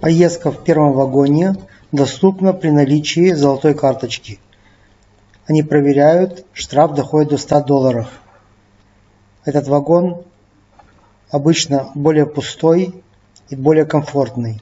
Поездка в первом вагоне доступна при наличии золотой карточки. Они проверяют, штраф доходит до 100 долларов. Этот вагон обычно более пустой и более комфортный.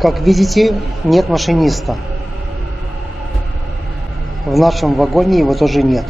Как видите, нет машиниста. В нашем вагоне его тоже нет.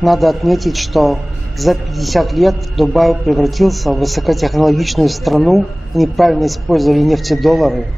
Надо отметить, что за 50 лет Дубай превратился в высокотехнологичную страну. Они правильно использовали нефтедоллары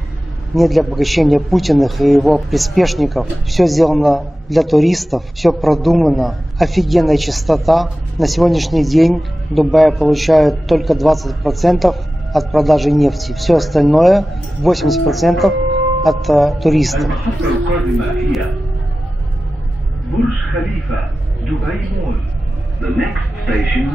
не для обогащения Путиных и его приспешников. Все сделано для туристов, все продумано, офигенная чистота. На сегодняшний день Дубай получают только 20% от продажи нефти. Все остальное, 80% от uh,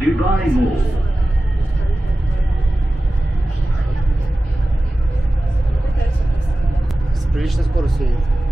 Dubai Mall. С приличной скоростью едет.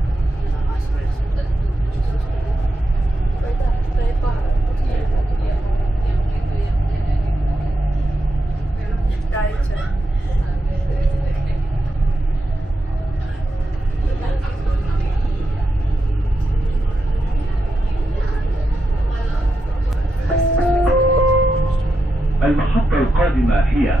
المحطة القادمة هي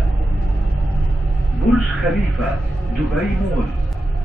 برج خليفة دبي مول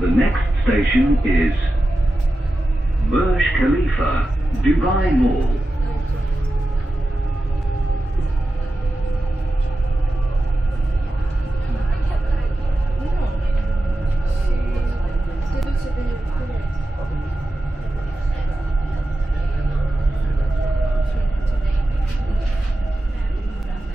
The next station is Burj Khalifa, Dubai Mall.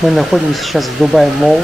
Мы находимся сейчас в Dubai Mall.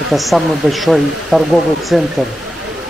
Это самый большой торговый центр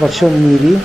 во всем мире.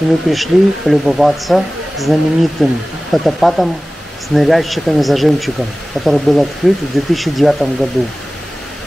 И мы пришли полюбоваться знаменитым водопадом с ныряльщиками за жемчугом, который был открыт в 2009 году.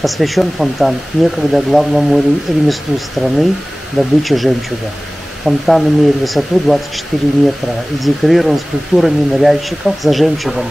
Посвящен фонтан некогда главному ремеслу страны добыче жемчуга. Фонтан имеет высоту 24 метра и декорирован скульптурами ныряльщиков за жемчугом,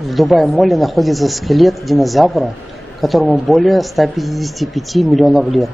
В Дубай-моле находится скелет динозавра, которому более 155 миллионов лет.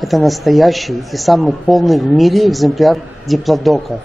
Это настоящий и самый полный в мире экземпляр диплодока.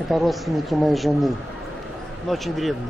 Это родственники моей жены, но очень древние.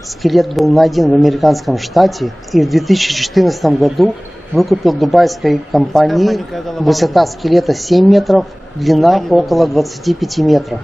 Скелет был найден в американском штате и в 2014 году выкупил дубайской компании. Высота скелета 7 метров, длина около 25 метров.